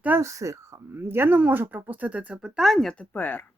Вітаю всіх. Я не можу пропустити це питання тепер.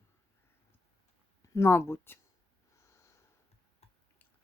Мабуть.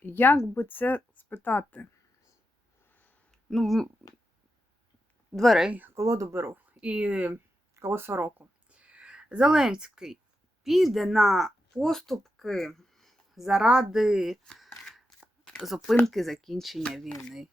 Як би це спитати? Ну, дверей, колоду беру і колесо року. Зеленський піде на поступки заради зупинки закінчення війни.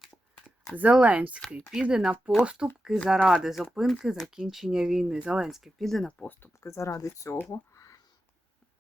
Зеленський піде на поступки заради зупинки закінчення війни. Зеленський піде на поступки заради цього.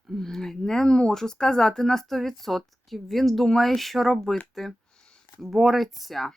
Не можу сказати на 100%. Він думає, що робити. Бореться.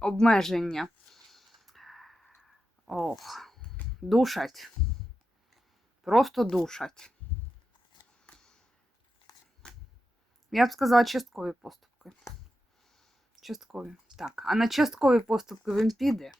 Обмеження. Ох, душать. Просто душать. Я б сказала часткові поступки. Часткові. Так, а на часткові поступки він піде.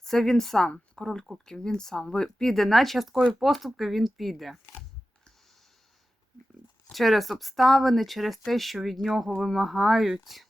Це він сам. Король кубків, він сам. Піде на часткові поступки, він піде. Через обставини, через те, що від нього вимагають.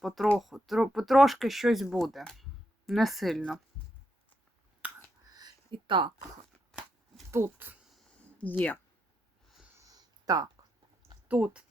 Потроху. Потрошки щось буде. Не сильно. І так, тут є. Так, тут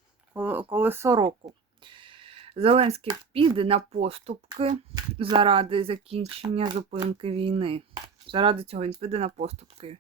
колесо року. Зеленський піде на поступки заради закінчення зупинки війни. Заради цього він піде на поступки.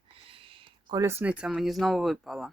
Колісниця мені знову випала.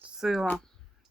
Сила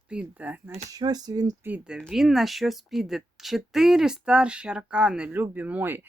піде. На щось він піде. Він на щось піде. Чотири старші аркани, любі мої.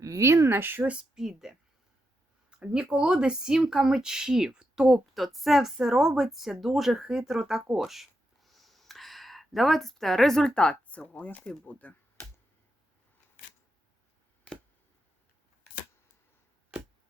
Він на щось піде. Одні колоди сімка мечів. Тобто це все робиться дуже хитро також. Давайте спитаємо, результат цього який буде?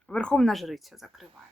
Верховна жриця закриває.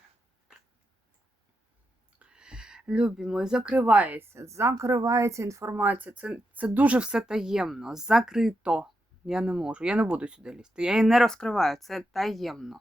Любі мої, закривається, закривається інформація. Це, це дуже все таємно, закрито. Я не можу, я не буду сюди лізти. Я її не розкриваю, це таємно.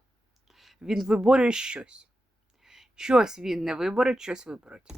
Він виборює щось. Щось він не виборить, щось виборить.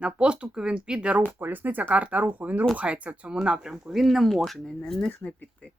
На поступки він піде рух, колісниця карта руху, він рухається в цьому напрямку, він не може на них не піти.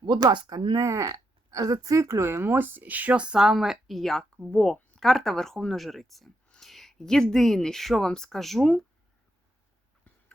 Будь ласка, не зациклюємось, що саме і як, бо карта Верховної Жриці. Єдине, що вам скажу,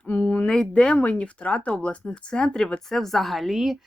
не йде мені втрата обласних центрів, і це взагалі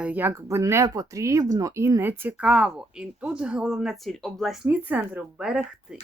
якби не потрібно і не цікаво. І тут головна ціль обласні центри берегти.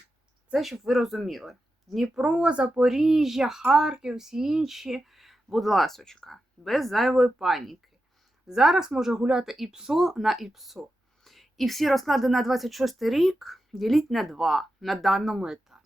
Це щоб ви розуміли. Дніпро, Запоріжжя, Харків, всі інші, будь ласочка, без зайвої паніки. Зараз може гуляти ІПСО на ІПСО. І всі розклади на 26 рік діліть на 2 на даному етапі.